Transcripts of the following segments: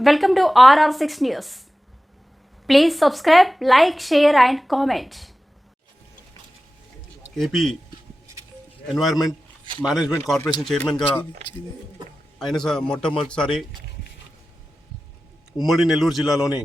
Welcome to RR six news please subscribe like share and comment AP environment management corporation చైర్మన్గా ఆయన మొట్టమొదటిసారి ఉమ్మడి నెల్లూరు జిల్లాలోని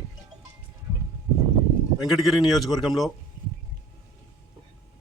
వెంకటగిరి నియోజకవర్గంలో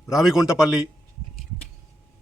రావిగుంటపల్లి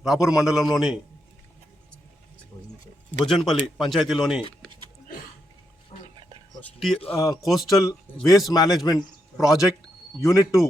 రాపూర్ మండలంలోని బుజ్జన్పల్లి పంచాయతీలోని coastal waste management project unit two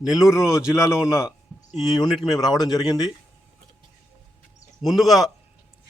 Nellore జిల్లాలో ఉన్న ఈ యూనిట్కి మేము రావడం జరిగింది. ముందుగా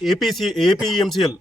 ఏపీసీ ఏపీఎంసీఎల్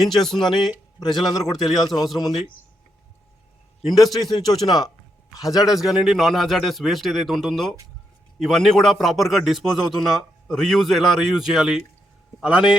ఏం చేస్తుందని ప్రజలందరూ కూడా తెలియాల్సిన అవసరం ఉంది. ఇండస్ట్రీస్ నుంచి వచ్చిన హజార్డస్ కానివ్వండి నాన్ హజార్డస్ వేస్ట్ ఏదైతే ఉంటుందో ఇవన్నీ కూడా ప్రాపర్గా డిస్పోజ్ అవుతున్న రీయూజ్ ఎలా రీయూజ్ చేయాలి అలానే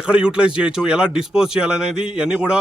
ఎక్కడ యూటిలైజ్ చేయొచ్చు ఎలా డిస్పోజ్ చేయాలనేది ఇవన్నీ కూడా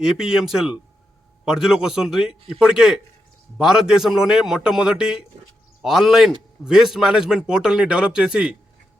ఏపీఎంసెల్ పరిధిలోకి వస్తుంది. ఇప్పటికే భారతదేశంలోనే మొట్టమొదటి ఆన్లైన్ వేస్ట్ మేనేజ్మెంట్ పోర్టల్ని డెవలప్ చేసి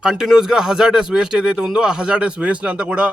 కంటిన్యూస్గా హజార్డస్ వేస్ట్ ఏదైతే ఉందో ఆ హజార్డస్ వేస్ట్ అంతా కూడా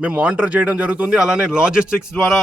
మేము మానిటర్ చేయడం జరుగుతుంది. అలానే లాజిస్టిక్స్ ద్వారా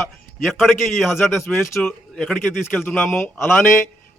ఎక్కడికి ఈ హజార్డస్ వేస్ట్ ఎక్కడికి తీసుకెళ్తున్నాము అలానే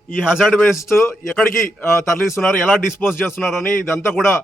ఈ హజార్డ్ వేస్ట్ ఎక్కడికి తరలిస్తున్నారు ఎలా డిస్పోజ్ చేస్తున్నారు అని ఇదంతా కూడా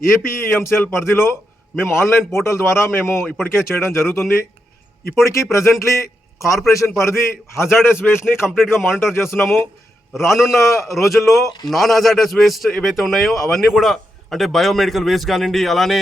ఏపీఎంసీఎల్ పరిధిలో మేము ఆన్లైన్ పోర్టల్ ద్వారా మేము ఇప్పటికే చేయడం జరుగుతుంది. ఇప్పటికీ ప్రజెంట్లీ కార్పొరేషన్ పరిధి హజార్డస్ వేస్ట్ని కంప్లీట్గా మానిటర్ చేస్తున్నాము. రానున్న రోజుల్లో నాన్ హజార్డస్ వేస్ట్ ఏవైతే ఉన్నాయో అవన్నీ కూడా అంటే బయోమెడికల్ వేస్ట్ కానివ్వండి అలానే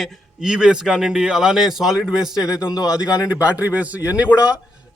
ఈ వేస్ట్ కానివ్వండి అలానే సాలిడ్ వేస్ట్ ఏదైతే ఉందో అది కానివ్వండి బ్యాటరీ వేస్ట్ ఇవన్నీ కూడా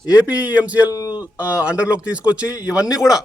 ఏపీఎంసీఎల్ అండర్లోకి తీసుకొచ్చి ఇవన్నీ కూడా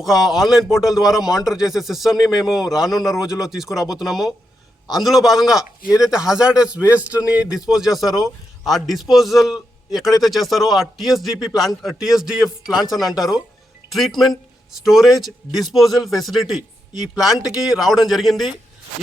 ఒక ఆన్లైన్ పోర్టల్ ద్వారా మానిటర్ చేసే సిస్టమ్ని మేము రానున్న రోజుల్లో తీసుకురాబోతున్నాము. అందులో భాగంగా ఏదైతే హజార్డస్ వేస్ట్ని డిస్పోజ్ చేస్తారో ఆ డిస్పోజల్ ఎక్కడైతే చేస్తారో ఆ టీఎస్డిపి ప్లాంట్ టీఎస్డిఎఫ్ ప్లాంట్స్ అని అంటారు ట్రీట్మెంట్ స్టోరేజ్ డిస్పోజల్ ఫెసిలిటీ ఈ ప్లాంట్కి రావడం జరిగింది.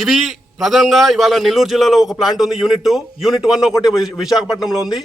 ఇవి ప్రధానంగా ఇవాళ నెల్లూరు జిల్లాలో ఒక ప్లాంట్ ఉంది యూనిట్ టూ యూనిట్ వన్ ఒకటి విశాఖపట్నంలో ఉంది.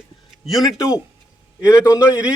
యూనిట్ టూ ఏదైతే ఉందో ఇది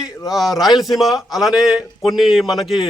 రాయలసీమ అలానే కొన్ని మనకి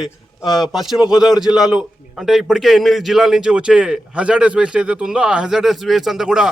పశ్చిమ గోదావరి జిల్లాలు అంటే ఇప్పటికే ఎనిమిది జిల్లాల నుంచి వచ్చే హజార్డస్ వేస్ట్ ఏదైతే ఉందో ఆ హజార్డస్ వేస్ట్ అంతా కూడా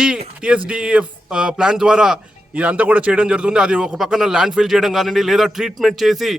ఈ టిఎస్డిఎఫ్ ప్లాన్ ద్వారా ఇదంతా కూడా చేయడం జరుగుతుంది. అది ఒక పక్కన ల్యాండ్ ఫిల్ చేయడం కానివ్వండి లేదా ట్రీట్మెంట్ చేసి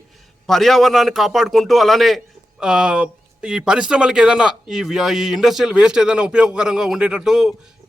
పర్యావరణాన్ని కాపాడుకుంటూ అలానే ఈ పరిశ్రమలకి ఏదైనా ఈ ఈ ఇండస్ట్రియల్ వేస్ట్ ఏదైనా ఉపయోగకరంగా ఉండేటట్టు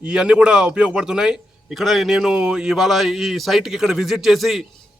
ఇవన్నీ కూడా ఉపయోగపడుతున్నాయి. ఇక్కడ నేను ఇవాళ ఈ సైట్కి ఇక్కడ విజిట్ చేసి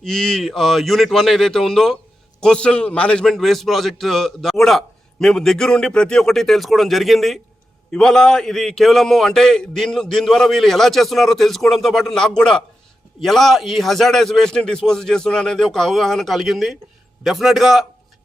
ఈ యూనిట్ వన్ ఏదైతే ఉందో కోస్టల్ మేనేజ్మెంట్ వేస్ట్ ప్రాజెక్ట్ కూడా మేము దగ్గరుండి ప్రతి ఒక్కటి తెలుసుకోవడం జరిగింది. ఇవాళ ఇది కేవలము అంటే దీని దీని ద్వారా వీళ్ళు ఎలా చేస్తున్నారో తెలుసుకోవడంతో పాటు నాకు కూడా ఎలా ఈ హజార్డైజ్ వేస్ట్ని డిస్పోజ్ చేస్తున్నారు అనేది ఒక అవగాహన కలిగింది. డెఫినెట్గా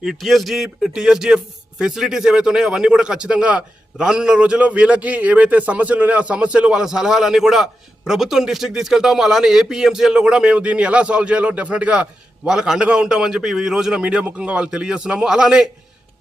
ఈ టీఎస్డి టీఎస్డిఎఫ్ ఫెసిలిటీస్ ఏవైతే ఉన్నాయో అవన్నీ కూడా ఖచ్చితంగా రానున్న రోజుల్లో వీళ్ళకి ఏవైతే సమస్యలు ఉన్నాయో ఆ సమస్యలు వాళ్ళ సలహాలన్నీ కూడా ప్రభుత్వం డిస్ట్రిక్ట్ తీసుకెళ్తాము. అలానే ఏపీఎంసీఎల్లో కూడా మేము దీన్ని ఎలా సాల్వ్ చేయాలో డెఫినెట్గా వాళ్ళకి అండగా ఉంటామని చెప్పి ఈ రోజున మీడియా ముఖంగా వాళ్ళు తెలియజేస్తున్నాము. అలానే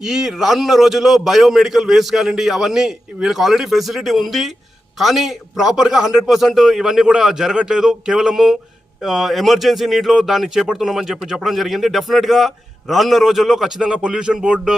ఈ రానున్న రోజుల్లో బయోమెడికల్ వేస్ట్ కానివ్వండి అవన్నీ వీళ్ళకి ఆల్రెడీ ఫెసిలిటీ ఉంది. కానీ ప్రాపర్గా హండ్రెడ్ పర్సెంట్ ఇవన్నీ కూడా జరగట్లేదు. కేవలము ఎమర్జెన్సీ నీడ్లో దాన్ని చేపడుతున్నామని చెప్పి చెప్పడం జరిగింది. డెఫినెట్గా రానున్న రోజుల్లో ఖచ్చితంగా పొల్యూషన్ బోర్డు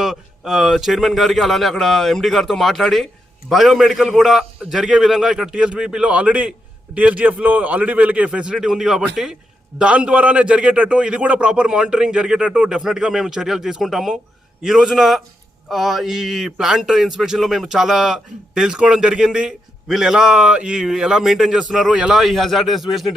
చైర్మన్ గారికి అలానే అక్కడ ఎండి గారితో మాట్లాడి బయోమెడికల్ కూడా జరిగే విధంగా ఇక్కడ టీఎస్బీపీలో ఆల్రెడీ టీఎస్డిఎఫ్లో ఆల్రెడీ వీళ్ళకి ఫెసిలిటీ ఉంది కాబట్టి దాని ద్వారానే జరిగేటట్టు ఇది కూడా ప్రాపర్ మానిటరింగ్ జరిగేటట్టు డెఫినెట్గా మేము చర్యలు తీసుకుంటాము. ఈ రోజున ఈ ప్లాంట్ ఇన్స్పెక్షన్లో మేము చాలా తెలుసుకోవడం జరిగింది. వీళ్ళు ఎలా ఈ ఎలా మెయింటైన్ చేస్తున్నారు ఎలా ఈ హెజార్డస్ వేస్ట్ని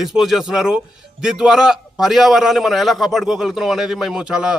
డిస్పోజ్ చేస్తున్నారు దీని ద్వారా పర్యావరణాన్ని మనం ఎలా కాపాడుకోగలుగుతున్నాం అనేది మేము చాలా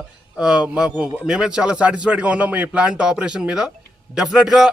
మాకు మేమైతే చాలా సాటిస్ఫైడ్గా ఉన్నాం ఈ ప్లాంట్ ఆపరేషన్ మీద. డెఫినెట్గా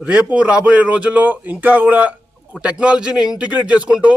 రేపు రాబోయే రోజుల్లో ఇంకా కూడా టెక్నాలజీని ఇంటిగ్రేట్ చేసుకుంటూ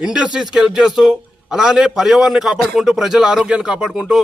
ఇండస్ట్రీస్కి హెల్ప్ చేస్తూ అలానే పర్యావరణాన్ని కాపాడుకుంటూ ప్రజల ఆరోగ్యాన్ని కాపాడుకుంటూ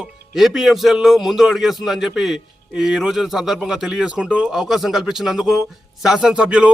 ఏపీఎంసీఎల్ ముందు అడిగేస్తుందని చెప్పి ఈ రోజు సందర్భంగా తెలియజేసుకుంటూ అవకాశం కల్పించినందుకు శాసనసభ్యులు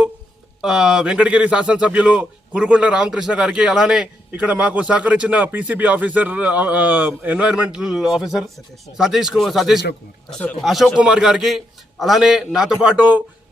వెంకటగిరి శాసనసభ్యులు కురుకొండ రామకృష్ణ గారికి అలానే ఇక్కడ మాకు సహకరించిన PCB officer environmental officer Satish Satish Ashok Kumar గారికి అలానే నాతో పాటు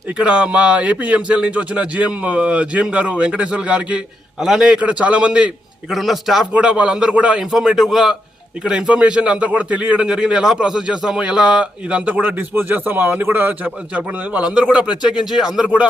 ఇక్కడ మా ఏపీఎంసీఎల్ నుంచి వచ్చిన జిఎం జిఎం గారు వెంకటేశ్వర గారికి అలానే ఇక్కడ చాలామంది ఇక్కడ ఉన్న స్టాఫ్ కూడా వాళ్ళందరూ కూడా ఇన్ఫర్మేటివ్గా ఇక్కడ ఇన్ఫర్మేషన్ అంతా కూడా తెలియడం జరిగింది ఎలా ప్రాసెస్ చేస్తామో ఎలా ఇదంతా కూడా డిస్పోజ్ చేస్తామో అవన్నీ కూడా చెప్ప- చెప్పడం జరిగింది. వాళ్ళందరూ కూడా ప్రత్యేకించి అందరు కూడా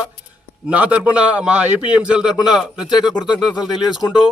నా తరపున మా ఏపీఎంసీఎల్ తరపున ప్రత్యేక కృతజ్ఞతలు తెలియజేసుకుంటూ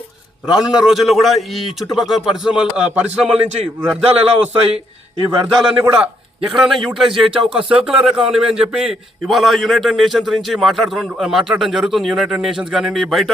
రానున్న రోజుల్లో కూడా ఈ చుట్టుపక్కల పరిశ్రమల పరిశ్రమల నుంచి వ్యర్థాలు ఎలా వస్తాయి ఈ వ్యర్థాలన్నీ కూడా ఎక్కడైనా యూటిలైజ్ చేయొచ్చా ఒక సర్క్యులర్ ఎకానమీ అని చెప్పి ఇవాళ యునైటెడ్ నేషన్స్ నుంచి మాట్లాడుతు మాట్లాడడం జరుగుతుంది. యునైటెడ్ నేషన్స్ కానివ్వండి బయట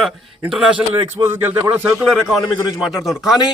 ఇంటర్నేషనల్ ఎక్స్పోజర్కి వెళ్తే కూడా సర్క్యులర్ ఎకానమీ గురించి మాట్లాడుతున్నారు. కానీ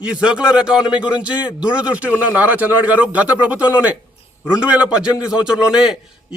ఈ సర్క్యులర్ ఎకానమీ గురించి దురదృష్టి ఉన్న నారా చంద్రబాబు గారు గత ప్రభుత్వంలోనే రెండు వేల పద్దెనిమిది సంవత్సరంలోనే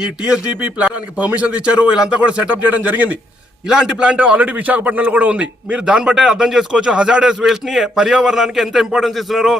ఈ టీఎస్డిపి ప్లాన్కి పర్మిషన్ ఇచ్చారు. వీళ్ళంతా కూడా సెటప్ చేయడం జరిగింది. ఇలాంటి ప్లాంట్ ఆల్రెడీ విశాఖపట్నంలో కూడా ఉంది. మీరు దాన్ని బట్టే అర్థం చేసుకోవచ్చు. హజార్డస్ వేస్ట్ని పర్యావరణానికి ఎంత ఇంపార్టెన్స్ ఇస్తున్నారో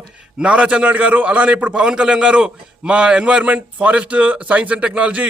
నారా చంద్రబాబు గారు అలానే ఇప్పుడు పవన్ కళ్యాణ్ గారు మా environment forest science and technology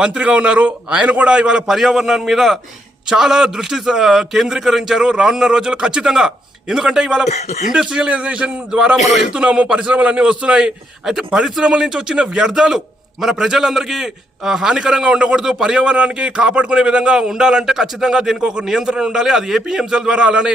మంత్రిగా ఉన్నారు. ఆయన కూడా ఇవాళ పర్యావరణం మీద చాలా దృష్టి కేంద్రీకరించారు. రానున్న రోజులు ఖచ్చితంగా. ఎందుకంటే ఇవాళ ఇండస్ట్రియలైజేషన్ ద్వారా మనం వెళ్తున్నాము పరిశ్రమలు అన్నీ వస్తున్నాయి. అయితే పరిశ్రమల నుంచి వచ్చిన వ్యర్థాలు మన ప్రజలందరికీ హానికరంగా ఉండకూడదు. పర్యావరణానికి కాపాడుకునే విధంగా ఉండాలంటే ఖచ్చితంగా దీనికి ఒక నియంత్రణ ఉండాలి. అది ఏపీఎంసీల ద్వారా అలానే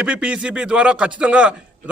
ఏపీపీసీబీ ద్వారా ఖచ్చితంగా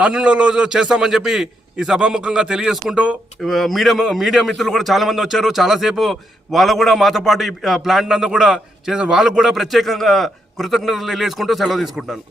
రానున్న రోజు చేస్తామని చెప్పి ఈ సభాముఖంగా తెలియజేసుకుంటూ మీడియా మీడియా మిత్రులు కూడా చాలామంది వచ్చారు. చాలాసేపు వాళ్ళు కూడా మాతో పాటు ఈ ప్లాంట్ అంతా కూడా చేశారు వాళ్ళకు కూడా ప్రత్యేకంగా కృతజ్ఞతలు తెలియజేసుకుంటూ సెలవు తీసుకుంటాను